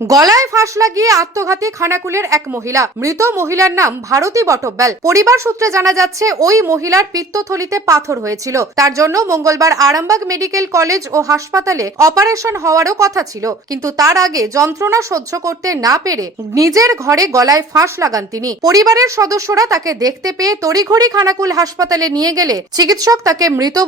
গলায় ফাঁস লাগিয়ে আত্মঘাতী খানাকুলের এক মহিলা। মৃত মহিলার নাম ভারতী বটব্যাল। পরিবার সূত্রে জানা যাচ্ছে, ওই মহিলার পিত্তথলিতে পাথর হয়েছিল। তার জন্য মঙ্গলবার আরামবাগ মেডিকেল কলেজ ও হাসপাতালে অপারেশন হওয়ারও কথা ছিল। কিন্তু তার আগে যন্ত্রণা সহ্য করতে না পেরে নিজের ঘরে গলায় ফাঁস লাগান তিনি। পরিবারের সদস্যরা তাকে দেখতে পেয়ে তড়িঘড়ি খানাকুল হাসপাতালে নিয়ে গেলে চিকিৎসক তাকে মৃত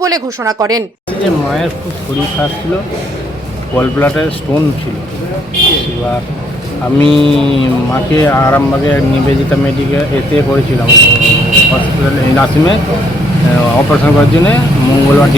বলে ঘোষণা করেন। মায়ের খুব শরীর ছিল গল ব্লাডারে স্টোন ছিল এবার আমি মাকে আরামবাগে নিবেদিতা মেডিকেল এতে করেছিলাম হসপিটালে নার্সিংয়ে অপারেশন করার জন্যে মঙ্গলবার।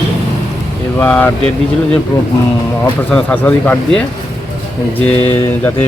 এবার ডেট দিয়েছিল যে অপারেশন স্বাস্থ্যসাথী কার্ড দিয়ে যে যাতে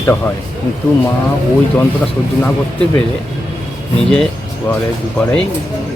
এটা হয় কিন্তু মা ওই যন্ত্রটা সহ্য না করতে পেরে নিজে ঘরে ঘরেই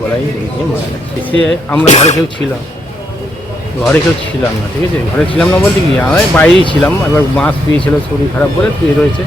গলায় নিজে মারা গেছে। আমরা ঘরে কেউ ছিলাম ঘরে কেউ ছিলাম না ঠিক আছে? ঘরে ছিলাম না বলতে কি আমি বাইরেই ছিলাম। এবার মাছ পেয়েছিল শরীর খারাপ বলে পেয়ে রয়েছে।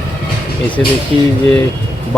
এসে দেখি যে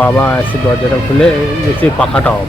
বাবা এসে দরজাটা খুলে দেখছি পাখাটা অফ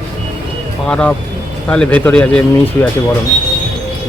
পাখাটা অফ তাহলে ভেতরে আছে এমনি শুয়ে আছে গরমে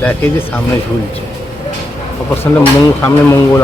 দেখে যে সামনে ঝুলছে। অপারেশনটা সামনে মঙ্গল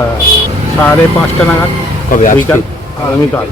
সাড়ে পাঁচটা নাগাদ। কবে? বিকাল আগামীকাল।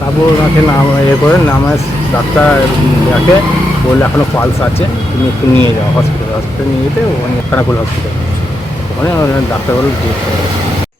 তারপর ওনাকে নাম ইয়ে করে নামে ডাক্তার দেখে বললে এখনও পালস আছে তুমি একটু নিয়ে যাও হসপিটাল হসপিটাল নিয়ে যেতে ওখানে খানাকুল হসপিটাল ওখানে ডাক্তার বলে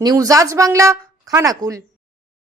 নিউজ আজ বাংলা খানাকুল।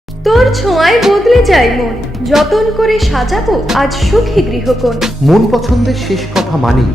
তোর ছোঁয়ায় বদলে যায় মন যতন করে সাজাবো আজ সুখী গৃহকোণ। মন পছন্দের শেষ কথা মানি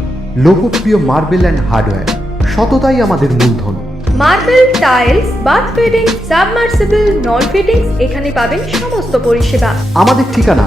লোকপ্রিয় মার্বেল অ্যান্ড হার্ডওয়্যার সততাই আমাদের মূলধন। Marble tiles bath fitting submersible নল ফিটিংস এখানে পাবেন সমস্ত পরিষেবা। আমাদের ঠিকানা